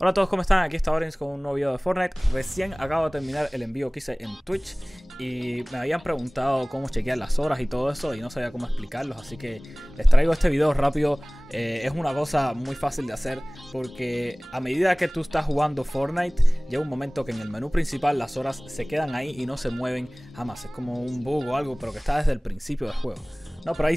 Hola a todos, ¿cómo están? Aquí está Orange con un nuevo video de Fortnite. Recién acabo de terminar el envío que hice en Twitch y me habían preguntado cómo chequear las horas y todo eso y no sabía cómo explicarlos, así que les traigo este video rápido. Eh, es una cosa muy fácil de hacer porque a medida que tú estás jugando Fortnite, llega un momento que en el menú principal las horas se quedan ahí y no se mueven jamás. Es como un bug o algo, pero que está desde el principio del juego. No, pero hay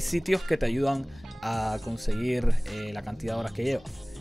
sitios que te ayudan a conseguir eh, la cantidad de horas que llevas.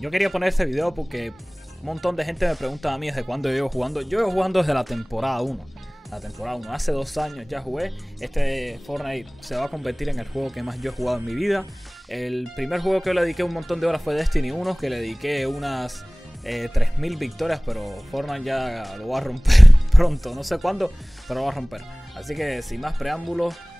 Yo quería poner este video porque un montón de gente me pregunta a mí desde cuándo yo llevo jugando. Yo llevo jugando desde la temporada 1. La temporada 1. Hace dos años ya jugué. Este Fortnite se va a convertir en el juego que más yo he jugado en mi vida. El primer juego que yo le dediqué un montón de horas fue Destiny 1, que le dediqué unas 3.000 eh, victorias, pero Fortnite ya lo va a romper pronto. No sé cuándo, pero lo va a romper. Así que sin más preámbulos,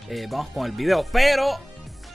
eh, vamos con el video. Pero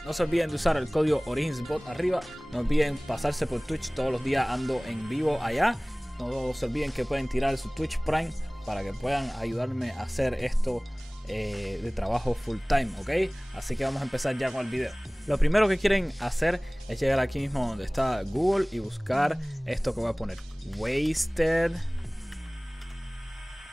no se olviden de usar el código OriginsBot arriba. No olviden pasarse por Twitch. Todos los días ando en vivo allá. No se olviden que pueden tirar su Twitch Prime para que puedan ayudarme a hacer esto eh, de trabajo full time, ¿ok? Así que vamos a empezar ya con el video. Lo primero que quieren hacer es llegar aquí mismo donde está Google y buscar esto que voy a poner. Wasted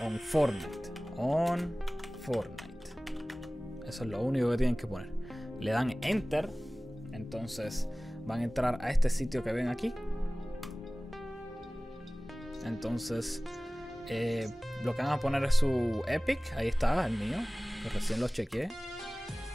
on Fortnite. On Fortnite. Eso es lo único que tienen que poner le dan enter, entonces van a entrar a este sitio que ven aquí. Entonces, eh, lo van a poner su Epic, ahí está, el mío, que recién lo chequeé.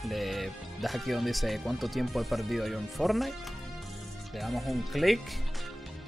Le das aquí donde dice cuánto tiempo he perdido yo en Fortnite. Le damos un clic,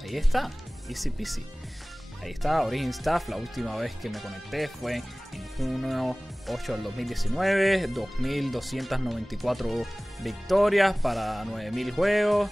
ahí está, easy peasy. Ahí está, Origin Staff, la última vez que me conecté fue en junio 8 del 2019, 2294 victorias para 9000 juegos,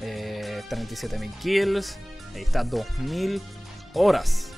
37000 eh, kills, ahí está 2000 horas.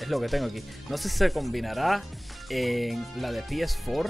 Es lo que tengo aquí. No sé si se combinará en la de PS4,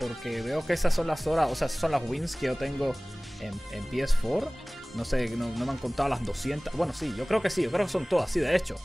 porque veo que esas son las horas, o sea, son las wins que yo tengo en, PS4. No sé, no, no, me han contado las 200. Bueno, sí, yo creo que sí, yo creo que son todas, sí, de hecho.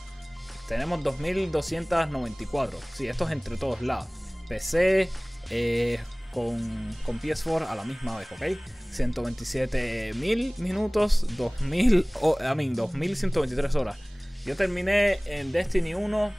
Tenemos 2294. Sí, esto es entre todos lados. PC eh, con, con, PS4 a la misma vez, ¿ok? 127 mil minutos, 2000, oh, I mean, 2123 horas. Yo terminé en Destiny 1,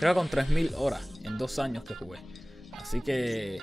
creo con 3000 horas en dos años que jugué. Así que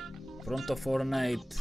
pronto Fortnite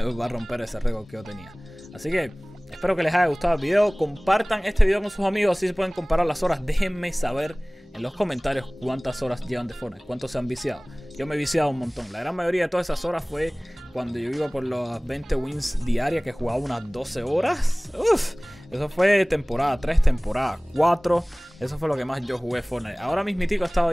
va a romper ese récord que yo tenía. Así que espero que les haya gustado el video. Compartan este video con sus amigos, así se pueden comparar las horas. Déjenme saber en los comentarios cuántas horas llevan de Fortnite, cuántos se han viciado. Yo me he viciado un montón. La gran mayoría de todas esas horas fue cuando yo iba por las 20 wins diarias que jugaba unas 12 horas. Uf, eso fue temporada 3, temporada 4. Eso fue lo que más yo jugué Fortnite. Ahora mismitico he estado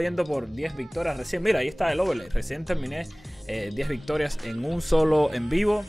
yendo por 10 victorias recién. Mira, ahí está el overlay. Recién terminé 10 eh, victorias en un solo en vivo.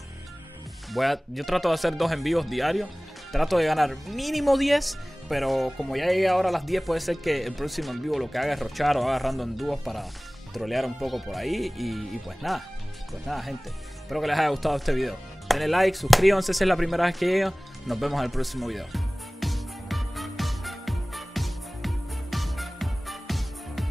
Yo trato de hacer dos en vivos diarios. Trato de ganar mínimo 10 pero como ya llegué ahora a las 10, puede ser que el próximo en vivo lo que haga es rochar o agarrando en dúos para trolear un poco por ahí. Y, pues nada, pues nada, gente. Espero que les haya gustado este video. Denle like, suscríbanse si es la primera vez que llego. Nos vemos en el próximo video.